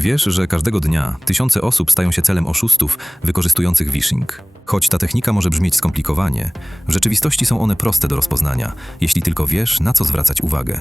wiesz, że każdego dnia tysiące osób stają się celem oszustów wykorzystujących phishing? Choć ta technika może brzmieć skomplikowanie, w rzeczywistości są one proste do rozpoznania, jeśli tylko wiesz, na co zwracać uwagę.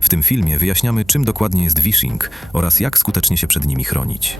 W tym filmie wyjaśniamy, czym dokładnie jest phishing oraz jak skutecznie się przed nimi chronić.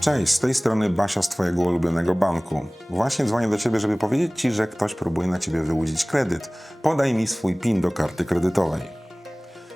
Cześć, z tej strony Basia z Twojego ulubionego banku. Właśnie dzwonię do Ciebie, żeby powiedzieć Ci, że ktoś próbuje na Ciebie wyłudzić kredyt. Podaj mi swój PIN do karty kredytowej.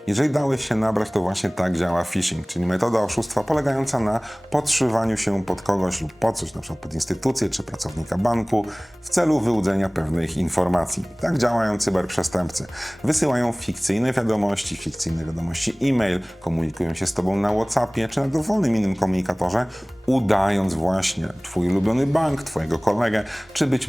Jeżeli dałeś się nabrać, to właśnie tak działa phishing, czyli metoda oszustwa polegająca na podszywaniu się pod kogoś lub pod coś, np. pod instytucję czy pracownika banku w celu wyłudzenia pewnych informacji. Tak działają cyberprzestępcy. Wysyłają fikcyjne wiadomości, fikcyjne wiadomości e-mail, komunikują się z Tobą na WhatsAppie czy na dowolnym innym komunikatorze, udając właśnie Twój ulubiony bank, Twojego kolegę, czy być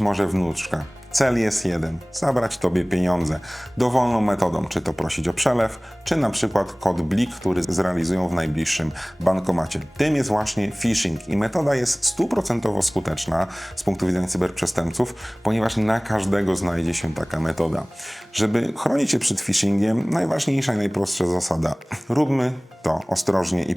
może wnuczkę. Cel jest jeden: zabrać Tobie pieniądze dowolną metodą, czy to prosić o przelew, czy na przykład kod BLIK, który zrealizują w najbliższym bankomacie. Tym jest właśnie phishing i metoda jest stuprocentowo skuteczna z punktu widzenia cyberprzestępców, ponieważ na każdego znajdzie się taka metoda. Żeby chronić się przed phishingiem, najważniejsza i najprostsza zasada: róbmy to ostrożnie i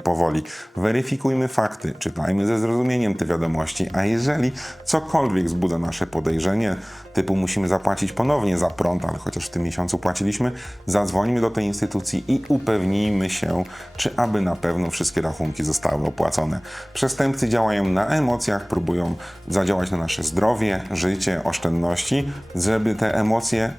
powoli. Weryfikujmy fakty, czytajmy ze zrozumieniem te wiadomości, a jeżeli cokolwiek wzbudza nasze podejrzenie, typu musimy zapłacić ponownie za prąd, ale chociaż w tym miesiącu płaciliśmy, zadzwońmy do tej instytucji i upewnijmy się, czy aby na pewno wszystkie rachunki zostały opłacone. Przestępcy działają na emocjach, próbują zadziałać na nasze zdrowie, życie, oszczędności, żeby te emocje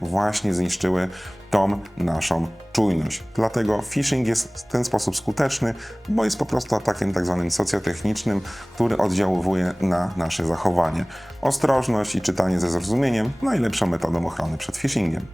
właśnie zniszczyły tą naszą czujność. Dlatego phishing jest w ten sposób skuteczny, bo jest po prostu atakiem tak zwanym socjotechnicznym, który oddziałuje na nasze zachowanie. Ostrożność i czytanie ze zrozumieniem najlepszą metodą ochrony przed phishingiem.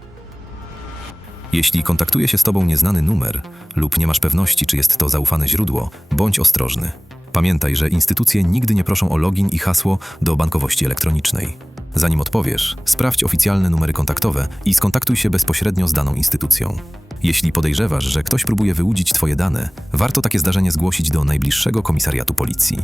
Jeśli kontaktuje się z Tobą nieznany numer lub nie masz pewności, czy jest to zaufane źródło, bądź ostrożny. Pamiętaj, że instytucje nigdy nie proszą o login i hasło do bankowości elektronicznej. Zanim odpowiesz, sprawdź oficjalne numery kontaktowe i skontaktuj się bezpośrednio z daną instytucją. Jeśli podejrzewasz, że ktoś próbuje wyłudzić Twoje dane, warto takie zdarzenie zgłosić do najbliższego komisariatu policji.